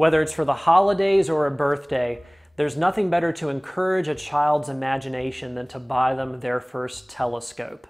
Whether it's for the holidays or a birthday, there's nothing better to encourage a child's imagination than to buy them their first telescope.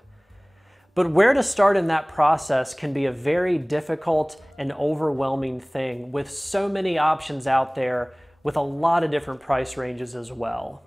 But where to start in that process can be a very difficult and overwhelming thing with so many options out there with a lot of different price ranges as well.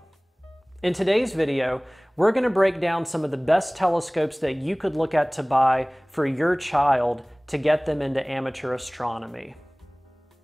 In today's video, we're going to break down some of the best telescopes that you could look at to buy for your child to get them into amateur astronomy.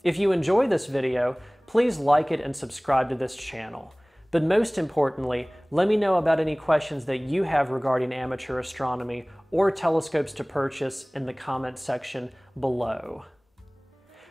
If you enjoy this video, please like it and subscribe to this channel. But most importantly, let me know about any questions that you have regarding amateur astronomy or telescopes to purchase in the comment section below.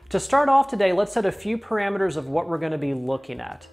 To start off today, let's set a few parameters of what we're going to be looking at.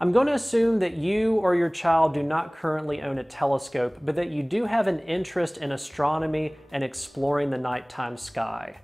I'm going to assume that you or your child do not currently own a telescope, but that you do have an interest in astronomy and exploring the nighttime sky.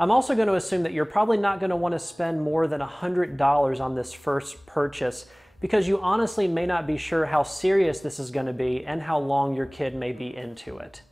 I'm also going to assume that you're probably not going to want to spend more than $100 on this first purchase because you honestly may not be sure how serious this is going to be and how long your kid may be into it.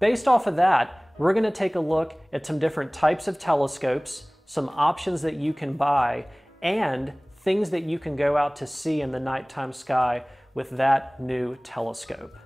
Based off of that, we're going to take a look at some different types of telescopes, some options that you can buy, and things that you can go out to see in the nighttime sky with that new telescope.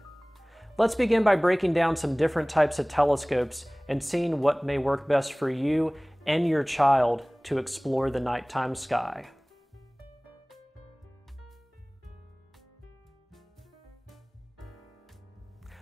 Let's begin by breaking down some different types of telescopes and seeing what may work best for you and your child to explore the nighttime sky.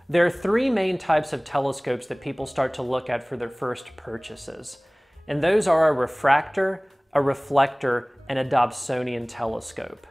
There are three main types of telescopes that people start to look at for their first purchases, and those are a refractor, a reflector, and a Dobsonian telescope.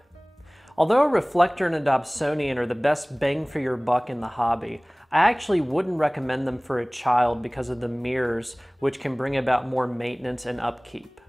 Although a reflector and a Dobsonian are the best bang for your buck in the hobby, I actually wouldn't recommend them for a child because of the mirrors, which can bring about more maintenance and upkeep.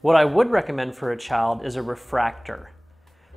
What I would recommend for a child is a refractor.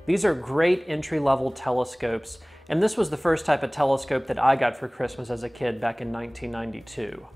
These are great entry-level telescopes and this was the first type of telescope that I got for Christmas as a kid back in 1992.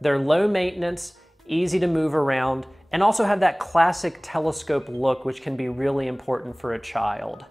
They're low maintenance, easy to move around, and also have that classic telescope look which can be really important for a child.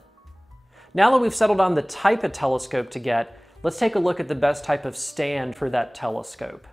Now that we've settled on the type of telescope to get, let's take a look at the best type of stand for that telescope.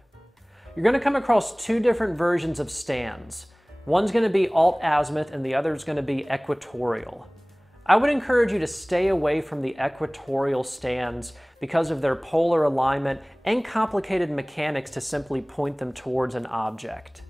You're going to come across two different versions of stands. One's going to be alt-azimuth and the other is going to be equatorial. I would encourage you to stay away from the equatorial stands because of their polar alignment and complicated mechanics to simply point them towards an object.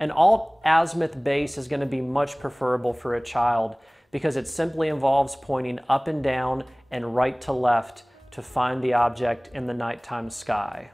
An alt-azimuth base is going to be much preferable for a child because it simply involves pointing up and down and right to left to find the object in the nighttime sky.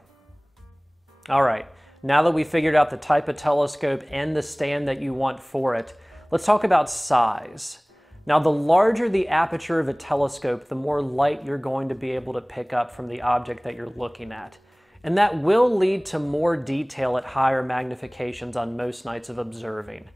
All right, now that we figured out the type of telescope and the stand that you want for it, let's talk about size. Now, the larger the aperture of a telescope, the more light you're going to be able to pick up from the object that you're looking at. And that will lead to more detail at higher magnifications on most nights of observing.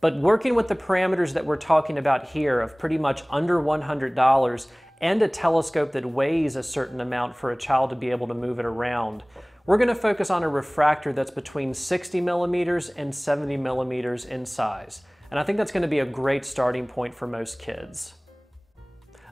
But working with the parameters that we're talking about here of pretty much under $100 and a telescope that weighs a certain amount for a child to be able to move it around, we're going to focus on a refractor that's between 60 millimeters and 70 millimeters in size. And I think that's gonna be a great starting point for most kids.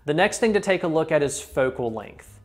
The next thing to take a look at is focal length.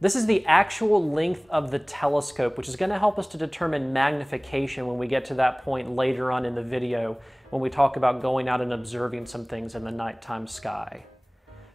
This is the actual length of the telescope, which is gonna help us to determine magnification when we get to that point later on in the video when we talk about going out and observing some things in the nighttime sky.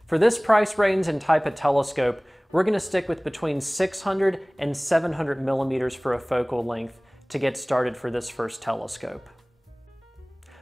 For this price range and type of telescope, we're gonna stick with between 600 and 700 millimeters for a focal length to get started for this first telescope.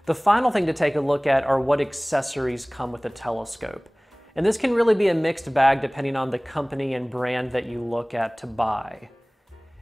The final thing to take a look at are what accessories come with a telescope. And this can really be a mixed bag depending on the company and brand that you look at to buy.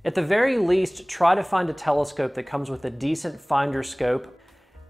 At the very least, try to find a telescope that comes with a decent finder scope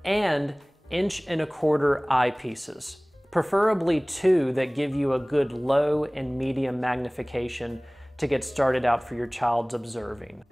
and inch and a quarter eyepieces, preferably two that give you a good low and medium magnification to get started out for your child's observing.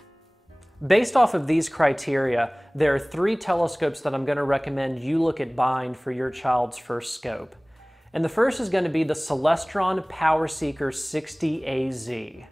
Based off of these criteria, there are three telescopes that I'm going to recommend you look at buying for your child's first scope. And the first is going to be the Celestron PowerSeeker 60AZ.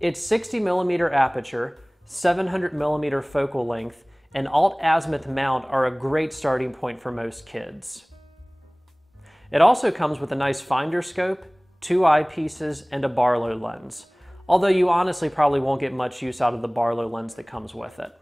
Its 60 millimeter aperture, 700 millimeter focal length, and alt-azimuth mount are a great starting point for most kids. It also comes with a nice finder scope, two eyepieces, and a Barlow lens although you honestly probably won't get much use out of the Barlow lens that comes with it.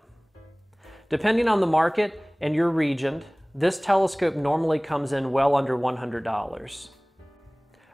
Depending on the market, and your region, this telescope normally comes in well under $100.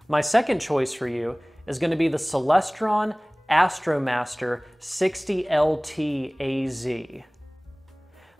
My second choice for you is going to be the Celestron Astromaster 60LT AZ.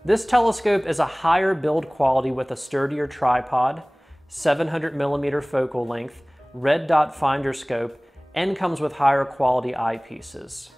This telescope is a higher build quality with a sturdier tripod, 700 millimeter focal length, red dot finder scope, and comes with higher quality eyepieces.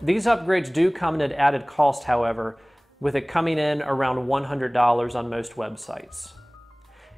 These upgrades do come at added cost, however, with it coming in around $100 on most websites.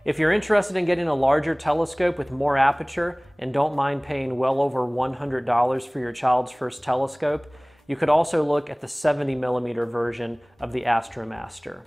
If you're interested in getting a larger telescope with more aperture and don't mind paying well over $100 for your child's first telescope, you could also look at the 70 millimeter version of the Astromaster.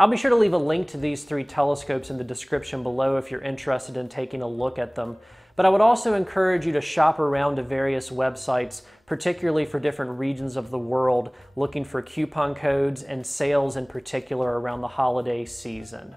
I'll be sure to leave a link to these three telescopes in the description below if you're interested in taking a look at them. But I would also encourage you to shop around to various websites, particularly for different regions of the world, looking for coupon codes and sales in particular around the holiday season.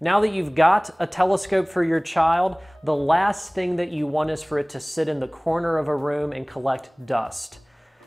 Now that you've got a telescope for your child, the last thing that you want is for it to sit in the corner of a room and collect dust.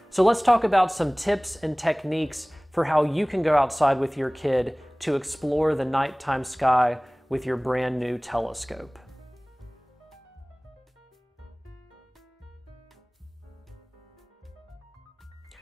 So let's talk about some tips and techniques for how you can go outside with your kid to explore the nighttime sky with your brand new telescope.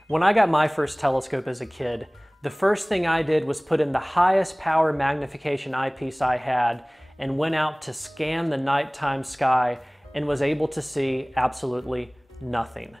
When I got my first telescope as a kid, the first thing I did was put in the highest power magnification eyepiece I had and went out to scan the nighttime sky and was able to see absolutely nothing.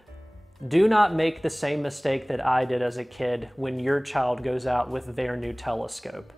Do not make the same mistake that I did as a kid when your child goes out with their new telescope.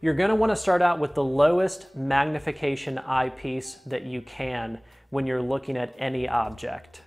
You're going to want to start out with the lowest magnification eyepiece that you can when you're looking at any object.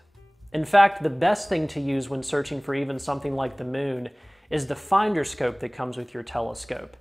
In fact, the best thing to use when searching for even something like the moon is the finder scope that comes with your telescope.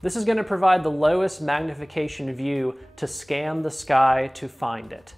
This is going to provide the lowest magnification view to scan the sky to find it.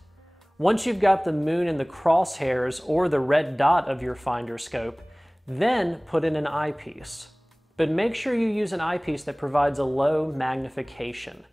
Once you've got the moon in the crosshairs or the red dot of your finder scope, then put in an eyepiece. But make sure you use an eyepiece that provides a low magnification.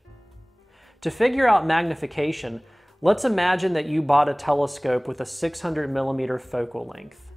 To figure out magnification, let's imagine that you bought a telescope with a 600 millimeter focal length.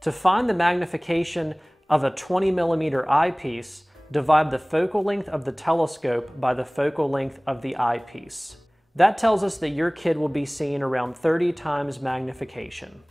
To find the magnification of a 20 millimeter eyepiece, divide the focal length of the telescope by the focal length of the eyepiece. That tells us that your kid will be seeing around 30 times magnification.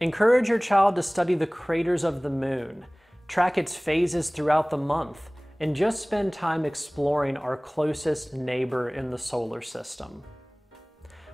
Encourage your child to study the craters of the moon, track its phases throughout the month, and just spend time exploring our closest neighbor in the solar system.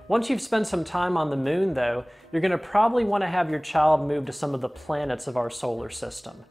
Once you've spent some time on the moon though, you're gonna probably wanna have your child move to some of the planets of our solar system.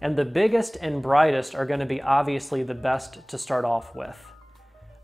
And the biggest and brightest are gonna be obviously the best to start off with.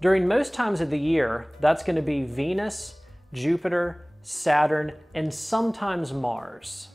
During most times of the year, that's gonna be Venus, Jupiter, Saturn, and sometimes Mars.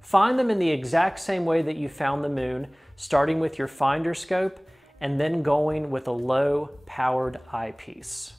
Find them in the exact same way that you found the moon, starting with your finder scope and then going with a low powered eyepiece.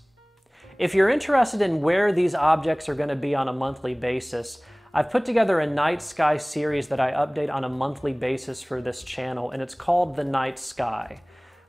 If you're interested in where these objects are going to be on a monthly basis, I've put together a night sky series that I update on a monthly basis for this channel, and it's called The Night Sky.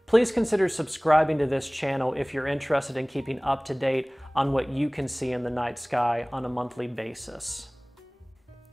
Please consider subscribing to this channel if you're interested in keeping up to date on what you can see in the night sky on a monthly basis.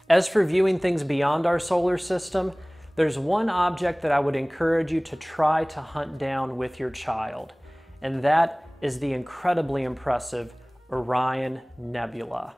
As for viewing things beyond our solar system, there's one object that I would encourage you to try to hunt down with your child, and that is the incredibly impressive Orion Nebula.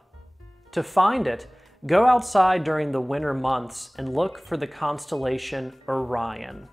To find it, go outside during the winter months and look for the constellation Orion.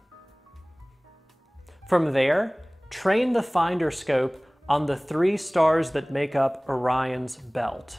From there, train the finder scope on the three stars that make up Orion's belt.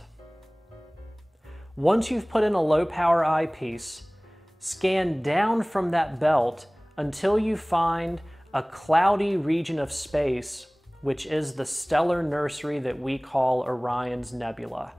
Once you've put in a low power eyepiece, scan down from that belt until you find a cloudy region of space which is the stellar nursery that we call Orion's Nebula.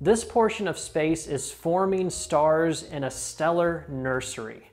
This portion of space is forming stars in a stellar nursery,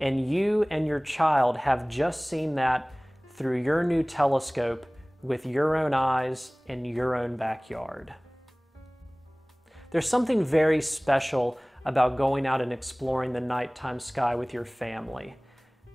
and you and your child have just seen that through your new telescope with your own eyes in your own backyard. There's something very special about going out and exploring the nighttime sky with your family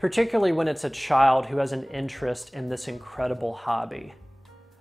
particularly when it's a child who has an interest in this incredible hobby.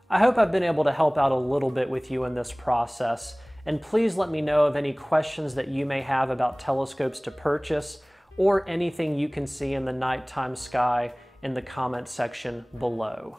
I hope I've been able to help out a little bit with you in this process, and please let me know of any questions that you may have about telescopes to purchase or anything you can see in the nighttime sky in the comment section below.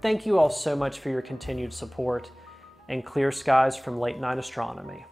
Thank you all so much for your continued support, and clear skies from Late Night Astronomy.